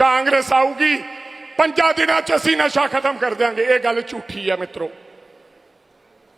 ਕਾਂਗਰਸ ਆਊਗੀ, ਪੰਜਾਂ ਦਿਨਾਂ ਚ ਅਸੀਂ ਨਸ਼ਾ ਖਤਮ ਕਰ ਦਿਆਂਗੇ। ਇਹ ਗੱਲ ਝੂਠੀ ਹੈ ਮਿੱਤਰੋ।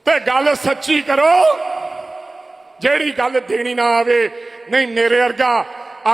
ਤੇ ਗੱਲ ਸੱਚੀ ਕਰੋ, ਜਿਹੜੀ ਗੱਲ ਦੇਣੀ ਨਾ ਆਵੇ, ਨਹੀਂ ਮੇਰੇ ਵਰਗਾ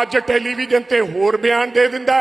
ਅੱਜ ਟੈਲੀਵਿਜ਼ਨ ਤੇ ਹੋਰ ਬਿਆਨ ਦੇ ਦਿੰਦਾ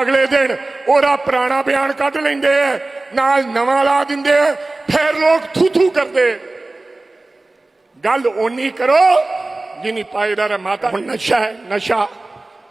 ਅਗਲੇ ਦਿਨ ਉਹਦਾ ਪੁਰਾਣਾ ਬਿਆਨ ਕੱਢ ਲੈਂਦੇ ਆ ਨਾਲ ਨਵਾਂ ਲਾ ਦਿੰਦੇ ਆ ਫਿਰ ਲੋਕ ਥੂ ਥੂ ਕਰਦੇ ਗੱਲ ਓਨੀ ਕਰੋ, ਜਿਨੀ ਪਾਇਦਾਰ ਹੈ, ਮਾਤਾ, ਹੁਣ ਨਸ਼ਾ ਹੈ, ਨਸ਼ਾ।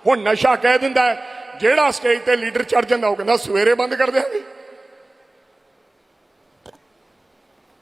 ਹੁਣ ਨਸ਼ਾ ਕਹਿ ਦਿੰਦਾ ਜਿਹੜਾ ਸਟੇਜ ਤੇ ਲੀਡਰ ਚੜ ਜਾਂਦਾ, ਉਹ ਕਹਿੰਦਾ ਸਵੇਰੇ ਬੰਦ ਕਰ ਦਿਆਂਗੇ।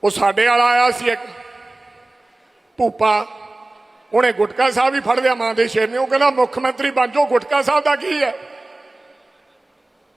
ਉਹ ਸਾਡੇ ਵਾਲਾ ਆਇਆ ਸੀ ਇੱਕ ਭੂਪਾ, ਉਹਨੇ ਗੁਟਕਾ ਸਾਹਿਬ ਹੀ ਫੜ ਲਿਆ, ਮਾਂ ਦੇ ਸ਼ੇਰ ਨੇ। ਉਹ ਕਹਿੰਦਾ ਮੁੱਖ ਮੰਤਰੀ ਬਣ ਜਾਓ, ਗੁਟਕਾ ਸਾਹਿਬ ਦਾ ਕੀ ਹੈ?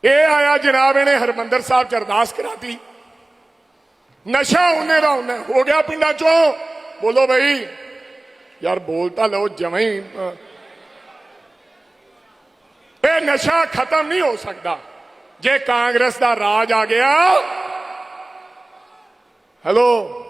ਇਹ ਆਇਆ ਜਨਾਬ, ਇਹਨੇ ਹਰਮੰਦਰ ਸਾਹਿਬ ਚ ਅਰਦਾਸ ਕਰਾਤੀ। ਨਸ਼ਾ ਉਹਨੇ ਦਾ ਉਹਨੇ, ਹੋ ਗਿਆ ਪਿੰਡਾਂ ਚੋਂ। ਬੋਲੋ ਬਈ, ਯਾਰ ਬੋਲ ਤਾਂ ਲਓ ਜਵੇਂ ਨਸ਼ਾ ਖਤਮ ਨਹੀਂ ਹੋ ਸਕਦਾ। ਜੇ ਕਾਂਗਰਸ ਦਾ ਰਾਜ ਆ ਗਿਆ। ਹੈਲੋ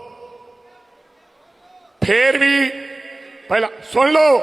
ਫੇਰ ਵੀ ਪਹਿਲਾਂ ਸੁਣ ਲਓ,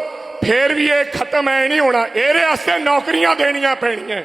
ਫੇਰ ਵੀ ਇਹ ਖਤਮ ਐ ਨਹੀਂ ਹੋਣਾ। ਇਹਦੇ ਵਾਸਤੇ ਨੌਕਰੀਆਂ ਦੇਣੀਆਂ ਪੈਣੀਆਂ।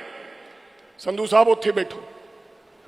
ਸੰਧੂ ਸਾਹਿਬ ਉੱਥੇ ਬੈਠੋ।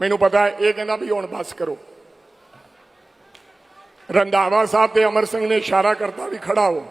ਮੈਨੂੰ ਪਤਾ ਇਹ ਕਹਿੰਦਾ ਵੀ ਹੁਣ ਬਸ ਕਰੋ। ਰੰਧਾਵਾ ਸਾਹਿਬ ਤੇ ਅਮਰ ਸਿੰਘ ਨੇ ਇਸ਼ਾਰਾ ਕਰਤਾ ਵੀ ਖੜਾ ਹੋ।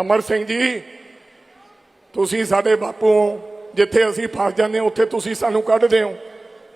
ਅਮਰ ਸਿੰਘ ਜੀ ਤੁਸੀਂ ਸਾਡੇ ਬਾਪੂ ਹੋ, ਜਿੱਥੇ ਅਸੀਂ ਫਸ ਜਾਂਦੇ ਹਾਂ, ਉੱਥੇ ਤੁਸੀਂ ਸਾਨੂੰ ਕੱਢਦੇ ਹੋ।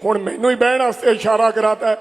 ਹੁਣ ਮੈਨੂੰ ਹੀ ਬਹਿਣ ਵਾਸਤੇ ਇਸ਼ਾਰਾ ਕਰਾਤਾ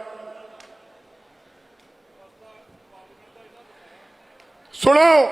ਸੁਣੋ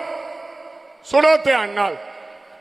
ਸੁਣੋ ਧਿਆਨ ਨਾਲ।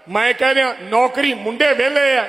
ਮੈਂ ਕਹਿ ਰਿਹਾ, ਨੌਕਰੀ ਮੁੰਡੇ ਵਿਹਲੇ ਆ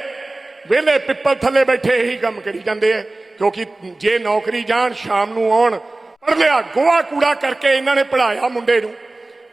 ਵਿਹਲੇ ਪਿੱਪਲ ਥੱਲੇ ਬੈਠੇ ਇਹੀ ਕੰਮ ਕਰੀ ਜਾਂਦੇ ਆ ਕਿਉਂਕਿ ਜੇ ਨੌਕਰੀ ਜਾਣ, ਸ਼ਾਮ ਨੂੰ ਆਉਣ ਪੜ ਲਿਆ ਗੋਆ ਕੂੜਾ ਕਰਕੇ ਇਹਨਾਂ ਨੇ ਪੜਾਇਆ ਮੁੰਡੇ ਨੂੰ।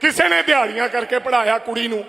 ਕਿਸੇ ਨੇ ਦਿਹਾੜੀਆਂ ਕਰਕੇ ਪੜਾਇਆ ਕੁੜੀ ਨੂੰ।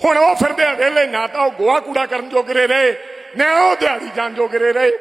ਹੁਣ ਉਹ ਫਿਰਦੇ ਆ ਵਿਹਲੇ, ਨਾ ਤਾਂ ਉਹ ਗੋਆ ਕੂੜਾ ਕਰਨ ਜੋਗਰੇ ਰਹੇ, ਨਾ ਉਹ ਦਿਹਾੜੀ ਜਾਣ ਜੋਗਰੇ ਰਹੇ।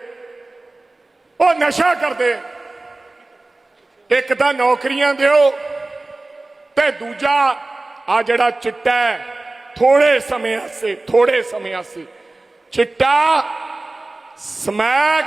ਉਹ ਨਸ਼ਾ ਕਰਦੇ ਇੱਕ ਤਾਂ ਨੌਕਰੀਆਂ ਦਿਓ ਤੇ ਦੂਜਾ ਆ ਜਿਹੜਾ ਚਿੱਟਾ ਥੋੜੇ ਸਮੇਂ ਆਸੇ ਥੋੜੇ ਸਮੇਂ ਵਾਸਤੇ। ਚਿੱਟਾ, ਸਮੈਕ,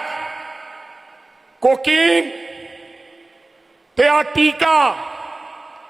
ਕੋਕੀਨ ਤੇ ਆ ਟੀਕਾ।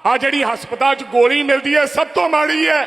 ਆ ਜਿਹੜੀ ਹਸਪਤਾਲ 'ਚ ਗੋਲੀ ਮਿਲਦੀ ਹੈ, ਸਭ ਤੋਂ ਮਾੜੀ ਹੈ।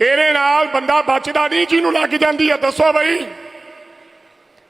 ਇਹਦੇ ਨਾਲ ਬੰਦਾ ਬਚਦਾ ਨਹੀਂ, ਜਿਹਨੂੰ ਲੱਗ ਜਾਂਦੀ ਹੈ ਦੱਸੋ ਬਈ।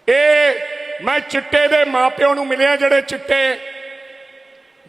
ਇਹ ਮੈਂ ਚਿੱਟੇ ਦੇ ਮਾਪਿਆਂ ਨੂੰ ਮਿਲਿਆ, ਜਿਹੜੇ ਚਿੱਟੇ,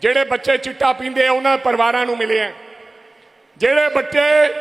ਜਿਹੜੇ ਬੱਚੇ ਚਿੱਟਾ ਪੀਂਦੇ ਆ, ਉਹਨਾਂ ਪਰਿਵਾਰਾਂ ਨੂੰ ਮਿਲਿਆ ਜਿਹੜੇ ਬੱਚੇ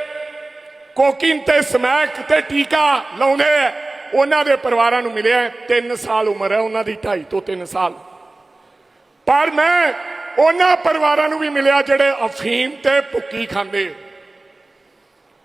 ਕੋਕਿਨ ਤੇ ਸਮੈਕ ਤੇ ਟੀਕਾ ਲਾਉਂਦੇ ਆ, ਉਹਨਾਂ ਦੇ ਪਰਿਵਾਰਾਂ ਨੂੰ ਮਿਲਿਆ। 3 ਸਾਲ ਉਮਰ ਹੈ ਉਹਨਾਂ ਦੀ 2.5 ਤੋਂ 3 ਸਾਲ। ਪਰ ਮੈਂ ਉਹਨਾਂ ਪਰਿਵਾਰਾਂ ਨੂੰ ਵੀ ਮਿਲਿਆ, ਜਿਹੜੇ ਅਫੀਮ ਤੇ ਭੁੱਕੀ ਖਾਂਦੇ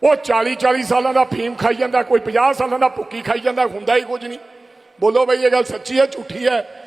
ਉਹ 40 40 ਸਾਲਾਂ ਦਾ ਫੀਮ ਖਾਈ ਜਾਂਦਾ, ਕੋਈ 50 ਸਾਲਾਂ ਦਾ ਭੁੱਕੀ ਖਾਈ ਜਾਂਦਾ, ਹੁੰਦਾ ਹੀ ਕੁਝ ਨਹੀਂ। ਬੋਲੋ ਬਈ, ਇਹ ਗੱਲ ਸੱਚੀ ਹੈ, ਝੂਠੀ ਹੈ?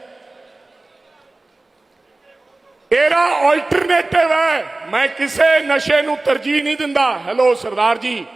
ਇਹਦਾ ਆਲਟਰਨੇਟਿਵ ਹੈ। ਮੈਂ ਕਿਸੇ ਨਸ਼ੇ ਨੂੰ ਤਰਜੀਹ ਨਹੀਂ ਦਿੰਦਾ। ਹੈਲੋ ਸਰਦਾਰ ਜੀ,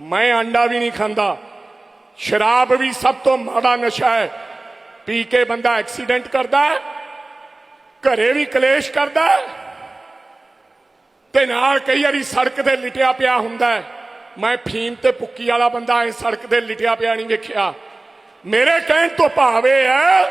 ਮੈਂ ਆਂਡਾ ਵੀ ਨਹੀਂ ਖਾਂਦਾ। ਸ਼ਰਾਬ ਵੀ ਸਭ ਤੋਂ ਮਾੜਾ ਨਸ਼ਾ ਹੈ। ਪੀ ਕੇ ਬੰਦਾ ਐਕਸੀਡੈਂਟ ਕਰਦਾ ਹੈ, ਘਰੇ ਵੀ ਕਲੇਸ਼ ਕਰਦਾ ਹੈ ਤੇ ਨਾਲ ਕਈ ਵਾਰੀ ਸੜਕ ਤੇ ਲਿਟਿਆ ਪਿਆ ਹੁੰਦਾ ਹੈ। ਮੈਂ ਫੀਮ ਤੇ ਪੁੱਕੀ ਵਾਲਾ ਬੰਦਾ ਐ ਸੜਕ ਤੇ ਲਿਟਿਆ ਪਿਆ ਨਹੀਂ ਵੇਖਿਆ। ਮੇਰੇ ਕਹਿਣ ਤੋਂ ਭਾਵ ਇਹ ਹੈ,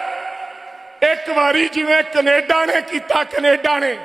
ਇੱਕ ਵਾਰੀ ਜਿਵੇਂ ਕੈਨੇਡਾ ਨੇ ਕੀਤਾ, ਕੈਨੇਡਾ ਨੇ,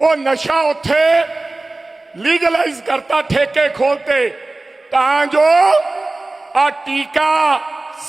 ਉਹ ਨਸ਼ਾ ਉੱਥੇ ਲੀਗਲਾਈਜ਼ ਕਰਤਾ ਠੇਕੇ ਖੋਲਤੇ ਤਾਂ। ਜੋ ਆ ਟੀਕਾ,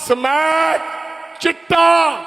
ਸਮੈਕ, ਚਿੱਟਾ,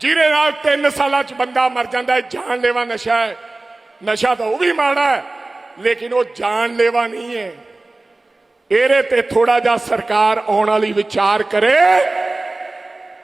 ਜਿਹਦੇ ਨਾਲ 3 ਸਾਲਾਂ ਚ ਬੰਦਾ ਮਰ ਜਾਂਦਾ ਹੈ, ਜਾਨਲੇਵਾ ਨਸ਼ਾ ਹੈ। ਨਸ਼ਾ ਤਾਂ ਉਹ ਵੀ ਮਾੜਾ ਹੈ। ਲੇਕਿਨ ਉਹ ਜਾਨਲੇਵਾ ਨਹੀਂ ਹੈ। ਇਹਦੇ ਤੇ ਥੋੜਾ ਜਿਹਾ ਸਰਕਾਰ ਆਉਣ ਵਾਲੀ ਵਿਚਾਰ ਕਰੇ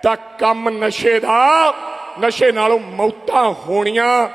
ਤਾਂ ਕੰਮ ਨਸ਼ੇ ਦਾ, ਨਸ਼ੇ ਨਾਲੋਂ ਮੌਤਾਂ ਹੋਣੀਆਂ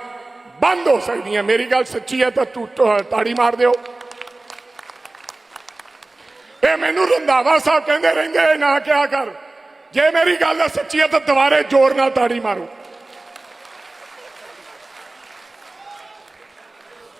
ਬੰਦ ਹੋ ਸਕਦੀਆਂ। ਮੇਰੀ ਗੱਲ ਸੱਚੀ ਹੈ ਤਾਂ ਤੂੰ ਤਾੜੀ ਮਾਰ ਦਿਓ। ਇਹ ਮੈਨੂੰ ਰੰਧਾਵਾ ਸਾਹਿਬ ਕਹਿੰਦੇ ਰਹਿੰਦੇ ਨਾ ਕਿਹਾ ਕਰ। ਜੇ ਮੇਰੀ ਗੱਲ ਸੱਚੀ ਹੈ ਤਾਂ ਦੁਬਾਰੇ ਜ਼ੋਰ ਨਾਲ ਤਾੜੀ ਮਾਰੋ।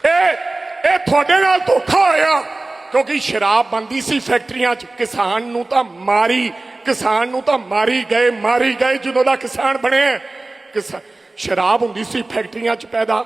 ਇਹ ਇਹ ਤੁਹਾਡੇ ਨਾਲ ਧੋਖਾ ਹੋਇਆ। ਕਿਉਂਕਿ ਸ਼ਰਾਬ ਬੰਦੀ ਸੀ ਫੈਕਟਰੀਆਂ 'ਚ। ਕਿਸਾਨ ਨੂੰ ਤਾਂ ਮਾਰੀ, ਕਿਸਾਨ ਨੂੰ ਤਾਂ ਮਾਰੀ ਗਏ ਮਾਰੀ ਗਏ ਜਦੋਂ ਦਾ ਕਿਸਾਨ ਬਣਿਆ। ਕਿਸਾ- ਸ਼ਰਾਬ ਹੁੰਦੀ ਸੀ ਫੈਕਟਰੀਆਂ 'ਚ ਪੈਦਾ।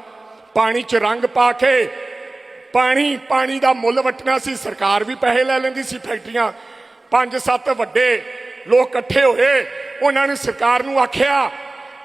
ਪਾਣੀ 'ਚ ਰੰਗ ਪਾ ਕੇ ਪਾਣੀ ਪਾਣੀ ਦਾ ਮੁੱਲ ਵਟਣਾ ਸੀ। ਸਰਕਾਰ ਵੀ ਪੈਸੇ ਲੈ ਲੈਂਦੀ ਸੀ ਫੈਕਟਰੀਆਂ। ਪੰਜ ਸੱਤ ਵੱਡੇ ਲੋਕ ਇਕੱਠੇ ਹੋਏ। ਉਹਨਾਂ ਨੇ ਸਰਕਾਰ ਨੂੰ ਆਖਿਆ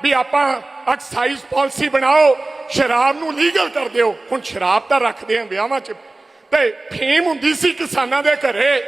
ਵੀ ਆਪਾਂ ਐਕਸਾਈਜ਼ ਪਾਲਿਸੀ ਬਣਾਓ, ਸ਼ਰਾਬ ਨੂੰ ਲੀਗਲ ਕਰ ਦਿਓ। ਹੁਣ ਸ਼ਰਾਬ ਤਾਂ ਰੱਖਦੇ ਆ ਵਿਆਹਾਂ 'ਚ। ਤੇ ਫੀਮ ਹੁੰਦੀ ਸੀ ਕਿਸਾਨਾਂ ਦੇ ਘਰੇ,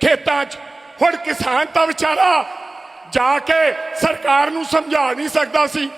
ਖੇਤਾਂ 'ਚ। ਹੁਣ ਕਿਸਾਨ ਤਾਂ ਵਿਚਾਰਾ ਜਾ ਕੇ ਸਰਕਾਰ ਨੂੰ ਸਮਝਾ ਨਹੀਂ ਸਕਦਾ ਸੀ।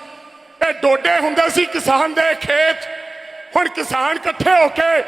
ਇਹ ਡੋਡੇ ਹੁੰਦੇ ਸੀ ਕਿਸਾਨ ਦੇ ਖੇਤ। ਹੁਣ ਕਿਸਾਨ ਇਕੱਠੇ ਹੋ ਕੇ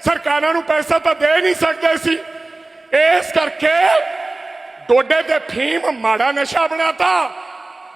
ਸਰਕਾਰਾਂ ਨੂੰ ਪੈਸਾ ਤਾਂ ਦੇ ਨਹੀਂ ਸਕਦੇ ਸੀ। ਇਸ ਕਰਕੇ ਡੋਡੇ ਤੇ ਫੀਮ ਮਾੜਾ ਨਸ਼ਾ ਬਣਾਤਾ।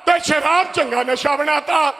ਤੇ ਸ਼ਰਾਬ ਚੰਗਾ ਨਸ਼ਾ ਬਣਾਤਾ।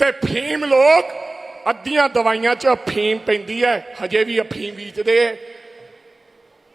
ਤੇ ਫੀਮ ਲੋਕ, ਅੱਧੀਆਂ ਦਵਾਈਆਂ 'ਚ ਅਫੀਮ ਪੈਂਦੀ ਹੈ ਹਜੇ ਵੀ ਅਫੀਮ ਵੇਚਦੇ ਐ।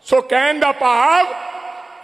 ਸੋ ਕਹਿਣ ਦਾ ਭਾਵ,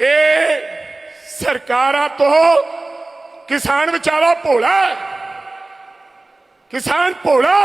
ਇਹ ਸਰਕਾਰਾਂ ਤੋਂ ਕਿਸਾਨ ਵਿਚਾਰਾ ਭੋਲਾ ਕਿਸਾਨ ਭੋਲਾ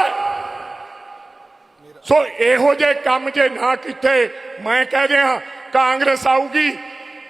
ਸੋ ਇਹੋ ਜੇ ਕੰਮ ਜੇ ਨਾ ਕੀਤੇ, ਮੈਂ ਕਹਿ ਦਿਆਂ, ਕਾਂਗਰਸ ਆਊਗੀ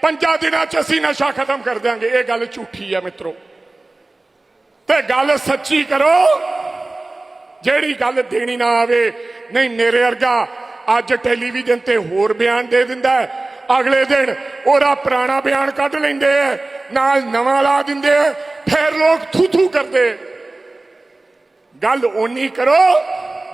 ਪੰਜਾਂ ਦਿਨਾਂ 'ਚ ਅਸੀਂ ਨਸ਼ਾ ਖਤਮ ਕਰ ਦਿਆਂਗੇ। ਇਹ ਗੱਲ ਝੂਠੀ ਹੈ ਮਿੱਤਰੋ। ਤੇ ਗੱਲ ਸੱਚੀ ਕਰੋ। ਜਿਹੜੀ ਗੱਲ ਦੇਣੀ ਨਾ ਆਵੇ, ਨਹੀਂ ਮੇਰੇ ਵਰਗਾ ਅੱਜ ਟੈਲੀਵਿਜ਼ਨ ਤੇ ਹੋਰ ਬਿਆਨ ਦੇ ਦਿੰਦਾ ਅਗਲੇ ਦਿਨ ਉਹਦਾ ਪੁਰਾਣਾ ਬਿਆਨ ਕੱਢ ਲੈਂਦੇ ਐ ਨਾਲ ਨਵਾਂ ਲਾ ਦਿੰਦੇ ਐ ਫਿਰ ਲੋਕ ਥੂ ਥੂ ਕਰਦੇ। ਗੱਲ ਓਨੀ ਕਰੋ,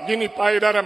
ਜਿਨੀ ਪਾਇਦਾਰ